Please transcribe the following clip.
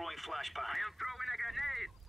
throwing flashbang. I am throwing a grenade.